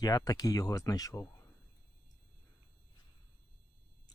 Я таки його знайшов.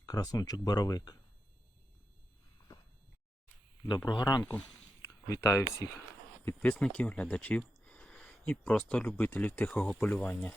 Красунчик боровик. Доброго ранку. Вітаю всіх підписників, глядачів і просто любителів тихого полювання.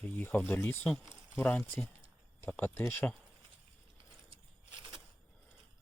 Приїхав до лісу вранці. Така тиша.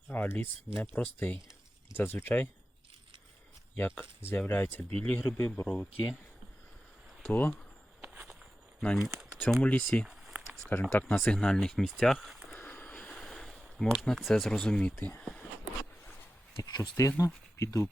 А ліс непростий. Зазвичай, як з'являються білі гриби, боровики, то на цьому лісі, скажімо так, на сигнальних місцях можна це зрозуміти. Якщо встигну, піду,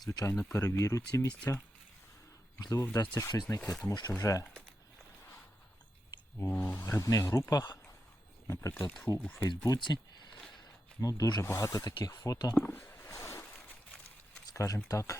звичайно, перевірю ці місця. Можливо, вдасться щось знайти, тому що вже у грибних групах, наприклад, у, Фейсбуці, ну, дуже багато таких фото, скажімо так.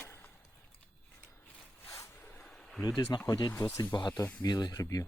Люди знаходять досить багато білих грибів.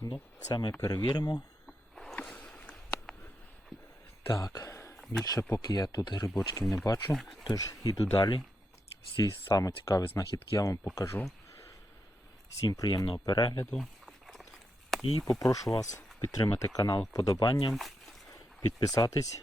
Ну, це ми перевіримо. Так, більше поки я тут грибочків не бачу, тож йду далі. Всі саме цікаві знахідки я вам покажу. Всім приємного перегляду. І попрошу вас підтримати канал вподобанням, підписатись.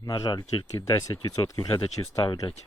На жаль, тільки 10% глядачів ставлять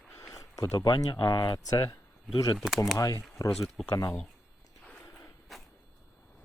вподобання, а це дуже допомагає розвитку каналу.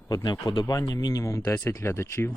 Одне вподобання, мінімум 10 глядачів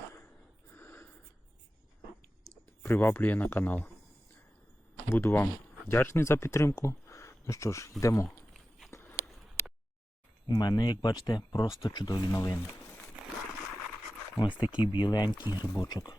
приваблює на канал. Буду вам вдячний за підтримку. Ну що ж, йдемо. У мене, як бачите, просто чудові новини. Ось такий біленький грибочок.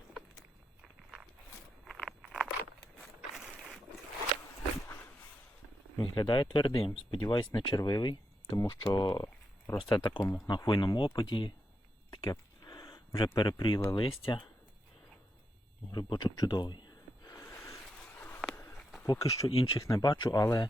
Виглядає твердим, сподіваюсь, не червивий, тому що росте такому на хвойному опаді, таке вже перепріле листя. Грибочок чудовий. Поки що інших не бачу, але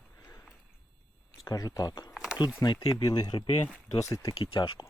скажу так, тут знайти білі гриби досить таки тяжко.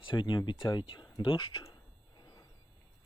Сьогодні обіцяють дощ.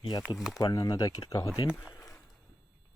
Я тут буквально на декілька годин.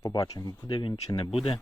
Побачимо, буде він чи не буде.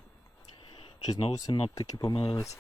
Чи знову синоптики помилились.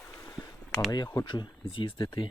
Але я хочу з'їздити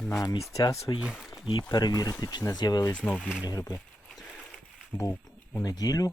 на місця свої і перевірити, чи не з'явились знов білі гриби. Був у неділю,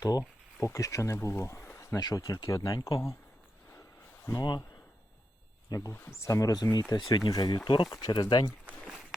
то поки що не було. Знайшов тільки одненького. Ну а, як ви самі розумієте, сьогодні вже вівторок, через день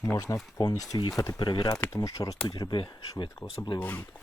можна повністю їхати перевіряти, тому що ростуть гриби швидко, особливо влітку.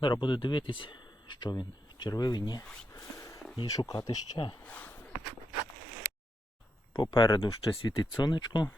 Зараз буду дивитись, що він червивий, ні. І шукати ще. Попереду ще світить сонечко,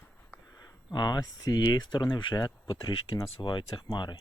а з цієї сторони вже потрішки насуваються хмари.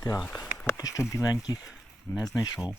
Так, поки що біленьких не знайшов.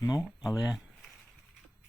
Ну, але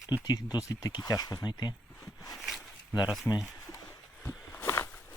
тут їх досить таки тяжко знайти. Зараз ми,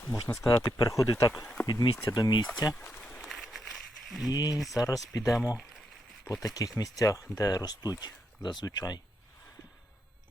можна сказати, переходив так від місця до місця. І зараз підемо по таких місцях, де ростуть зазвичай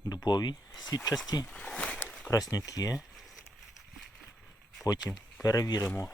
дубові сітчасті, краснюки. Потім перевіримо,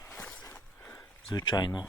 звичайно,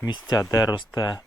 місця, де росте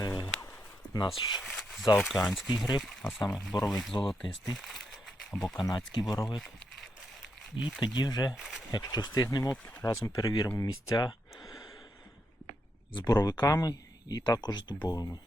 е, наш заокеанський гриб, а саме боровик золотистий або канадський боровик. І тоді вже, якщо встигнемо, разом перевіримо місця з боровиками і також з дубовими.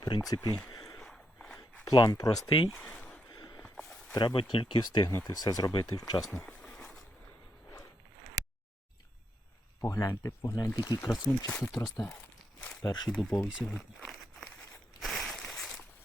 В принципі, план простий. Треба тільки встигнути все зробити вчасно. Погляньте, погляньте, який красунчик тут росте. Перший дубовий сьогодні.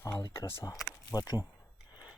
Але краса. Бачу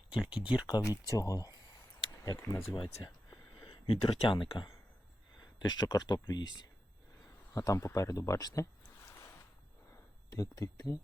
тільки дірка від цього, як він називається, від дротяника. Той, що картоплю їсть. А там попереду, бачите? Тик-тик-тик.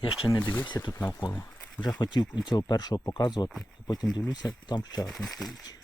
Я ще не дивився тут навколо. Вже хотів цього першого показувати, а потім дивлюся, там ще один стоїть.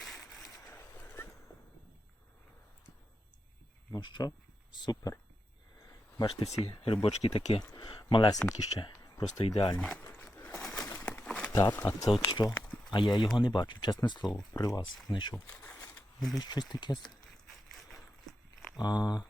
Ну що, супер. Бачите, всі грибочки такі малесенькі ще, просто ідеальні. Так, а це от що? А я його не бачу, чесне слово, при вас знайшов. Щось таке. А,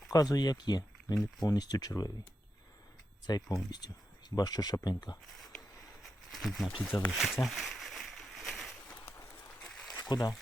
показую як є. Він повністю червивий. Цей повністю. Хіба що шапинка. Значить, залишиться. Шкода.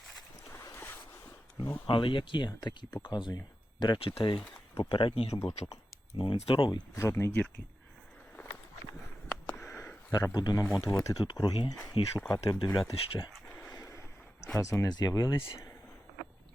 Ну, але як є, так і показую. До речі, той попередній грибочок. Ну він здоровий, жодної дірки. Зараз буду намотувати тут круги і шукати, обдивляти ще. Раз вони з'явились,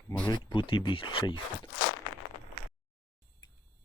можуть бути більше їх.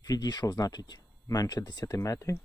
Відійшов, значить, менше 10 метрів.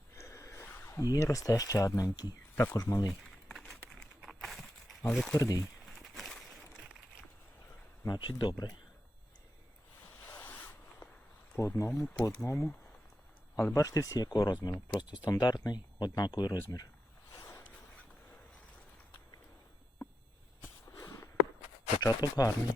І росте ще одненький. Також малий. Але твердий. Значить добре. По одному, по одному. Але бачите всі якого розміру. Просто стандартний, однаковий розмір. Початок гарний.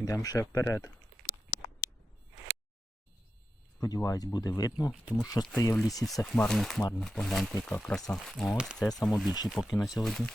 Йдемо ще вперед. Сподіваюсь, буде видно, тому що стає в лісі все хмарно хмарно. Погляньте, яка краса. Ось це найбільший поки на сьогодні.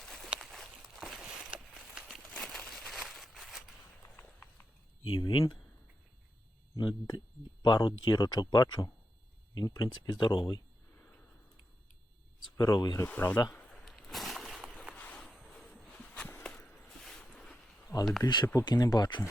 І він. Ну, пару дірочок бачу. Він, в принципі, здоровий. Суперовий гриб, правда? Але більше поки не бачу.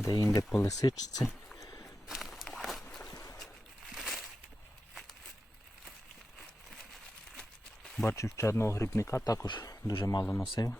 Де інде по лисичці. Бачу ще одного грибника також дуже мало носив.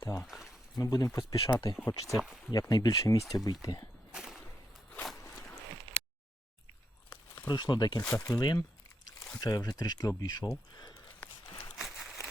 Так, ну будемо поспішати, хочеться якнайбільше місця обійти. Пройшло декілька хвилин, хоча я вже трішки обійшов.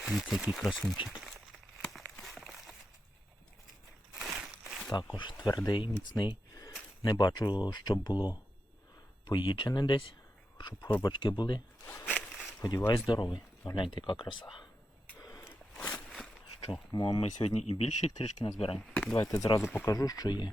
Дивіться, який красунчик. Також твердий, міцний. Не бачу, щоб було поїджене десь, щоб хробачки були. Сподіваюсь, здоровий. Погляньте, яка краса. Що, ми сьогодні і більше їх трішки назбираємо. Давайте зразу покажу, що є.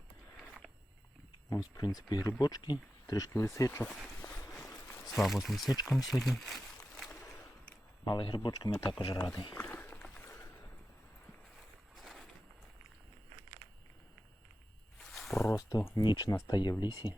Ось, в принципі, грибочки, трішки лисичок. Слабо з лисичками сьогодні. Але грибочками також радий. Просто ніч настає в лісі.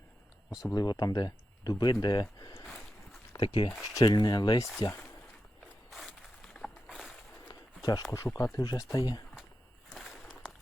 Особливо там, де дуби, де таке щільне листя. Тяжко шукати вже стає.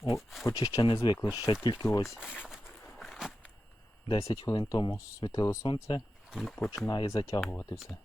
О, хоч і ще не звикли, ще тільки ось 10 хвилин тому світило сонце і починає затягувати все.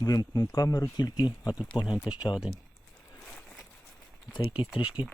Вимкнув камеру тільки, а тут погляньте ще один. Це якийсь трішки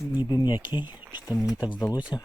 ніби м'який, чи то мені так здалося.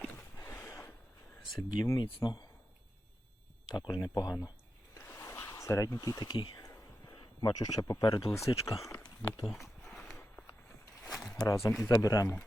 Сидів міцно. Також непогано. Середненький такий. Бачу ще попереду лисичка, то разом і заберемо.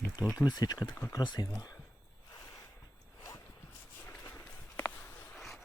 Ну то лисичка така красива.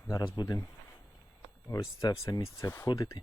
Зараз будемо ось це все місце обходити.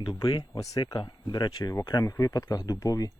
Дуби, осика. До речі, в окремих випадках дубові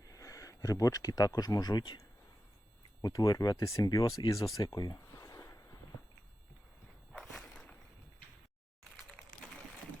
грибочки також можуть утворювати симбіоз із осикою.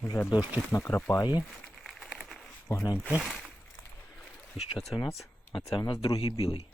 Вже дощик накрапає. Погляньте. І що це в нас? А це в нас другий білий.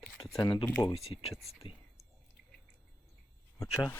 Тобто це не дубовий сітчастий. Хоча,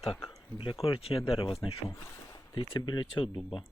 так, біля коричі я дерево знайшов. Дивіться біля цього дуба.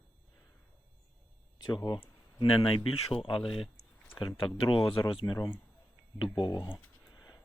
Цього не найбільшого, але, скажімо так, другого за розміром дубового.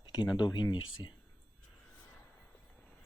Такий на довгій ніжці.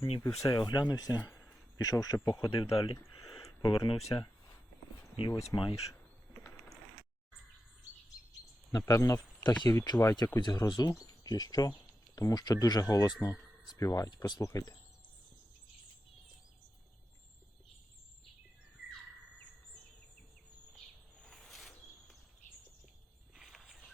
Ніби все, я оглянувся, пішов ще походив далі, повернувся і ось маєш. Напевно, птахи відчувають якусь грозу чи що, тому що дуже голосно співають. Послухайте.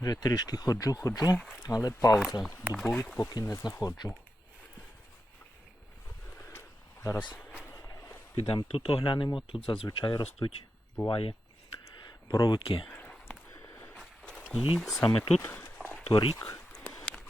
Вже трішки ходжу, ходжу, але пауза. Дубових поки не знаходжу. Зараз підемо тут оглянемо, тут зазвичай ростуть, буває, боровики. І саме тут торік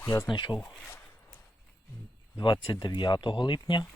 я знайшов 29 липня.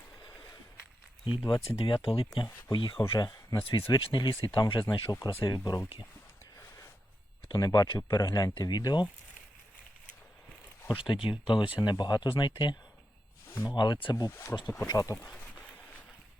І 29 липня поїхав вже на свій звичний ліс і там вже знайшов красиві боровки. Хто не бачив, перегляньте відео. Хоч тоді вдалося небагато знайти. Ну, але це був просто початок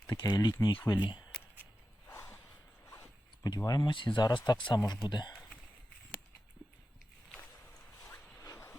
такої літньої хвилі. Сподіваємось, і зараз так само ж буде.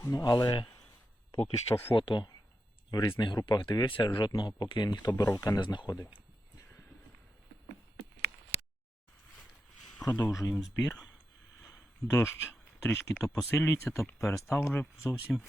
Ну, але поки що фото в різних групах дивився, жодного поки ніхто боровка не знаходив. Продовжуємо збір. Дощ трішки то посилюється, то перестав вже зовсім.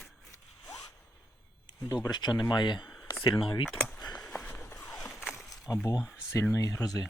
Добре, що немає сильного вітру або сильної грози.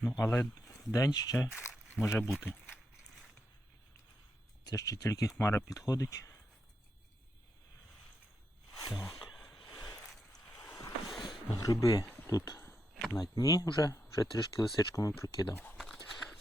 Ну, але день ще може бути. Це ще тільки хмара підходить. Так. Гриби тут на дні вже, вже трішки лисичками прикидав.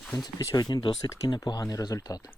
В принципі, сьогодні досить таки непоганий результат.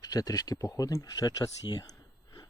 Ще трішки походимо, ще час є.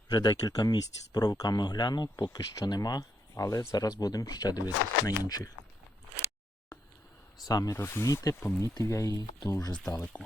Вже декілька місць з боровиками оглянув, поки що нема, але зараз будемо ще дивитися на інших. Самі розумієте, помітив я її дуже здалеку.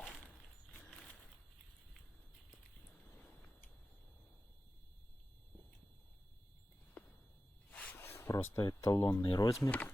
Просто еталонний розмір.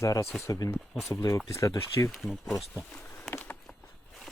Зараз особливо після дощів, ну просто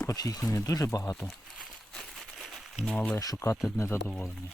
хоч їх і не дуже багато, ну але шукати незадоволення.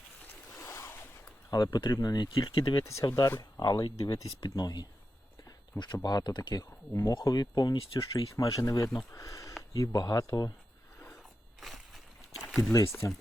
Але потрібно не тільки дивитися вдаль, але й дивитись під ноги. Тому що багато таких у мохові повністю, що їх майже не видно, і багато під листям.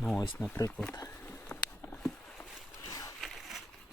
Ну ось, наприклад.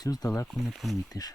Цю здалеку не помітиш.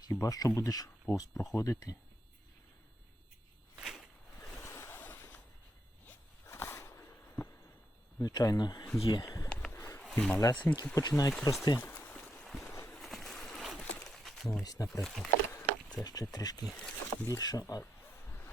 Хіба що будеш повз проходити? Звичайно, є і малесенькі починають рости. Ось, наприклад, це ще трішки більше, а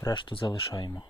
решту залишаємо.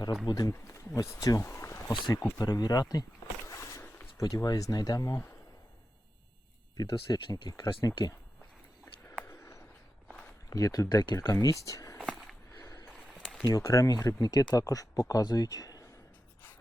Зараз будемо ось цю осику перевіряти. Сподіваюсь, знайдемо підосичники, краснюки. Є тут декілька місць. І окремі грибники також показують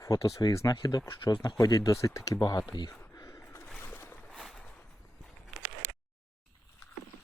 фото своїх знахідок, що знаходять досить таки багато їх.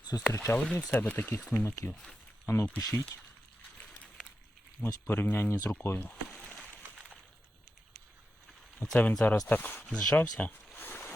Зустрічали ви в себе таких слимаків? Ану пишіть. Ось в порівнянні з рукою. Оце він зараз так зжався,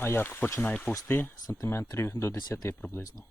а як починає повсти сантиметрів до 10 приблизно.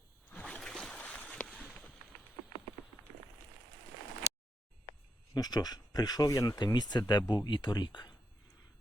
Ну що ж, прийшов я на те місце, де був і торік.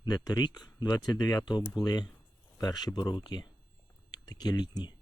Де торік, 29-го були перші боровики. Такі літні.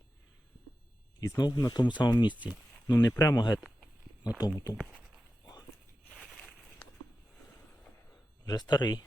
І знову на тому самому місці. Ну не прямо геть на тому тому. Вже старий.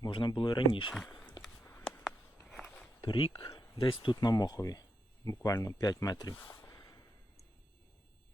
Можна було і раніше. Торік десь тут на Мохові. Буквально 5 метрів.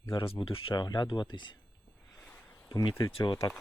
Зараз буду ще оглядуватись. Помітив цього так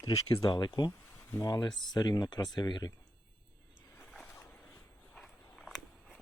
трішки здалеку, ну але все рівно красивий гриб.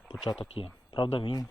Початок є. Правда він,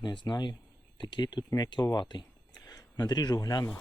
не знаю, такий тут м'якуватий. Надріжу гляну,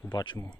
побачимо.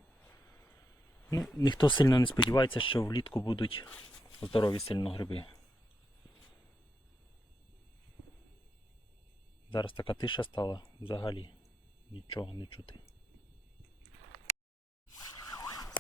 Ну, ніхто сильно не сподівається, що влітку будуть здорові сильно гриби. Зараз така тиша стала взагалі нічого не чути.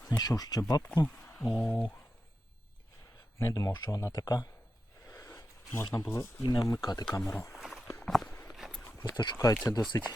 Знайшов ще бабку. О, не думав, що вона така. Можна було і не вмикати камеру. Просто шукаються досить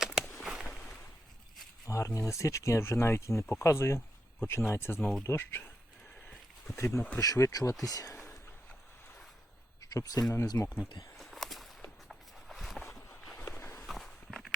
гарні лисички, я вже навіть і не показую. Починається знову дощ. Потрібно пришвидшуватись, щоб сильно не змокнути.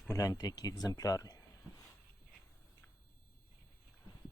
Погляньте, які екземпляри.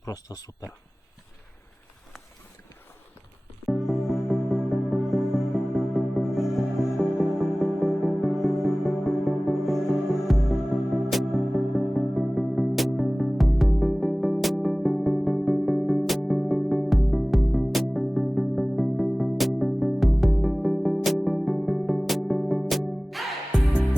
Просто супер.